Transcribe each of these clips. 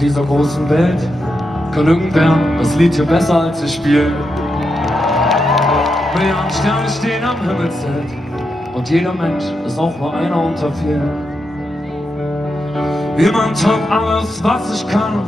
dieser großen Welt kann irgendwer das Lied hier besser als ich spielen. Milliarden Sterne stehen am Himmelszelt und jeder Mensch ist auch nur einer unter vielen. Jemand hat alles, was ich kann,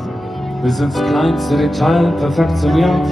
bis ins kleinste Detail perfektioniert.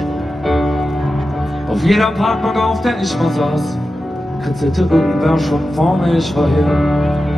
Auf jeder Parkbank, auf der ich mal saß, kritzelte irgendwer schon vor mir, ich war hier.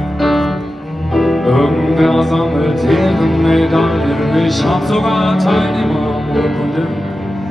Sogar Teilnehmerurkunden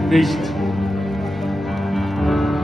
nicht.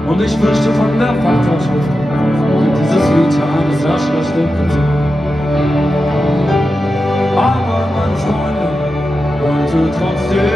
Und ich fürchte von der Fachzeitschrift wird dieses Lied hier eine sehr schlechte Kritik. Aber meine Freunde wollte trotzdem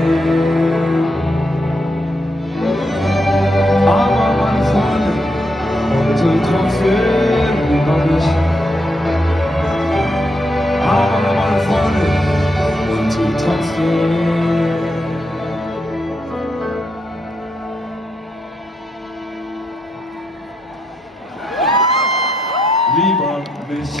lieber Miss.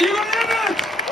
¡Y ganamos!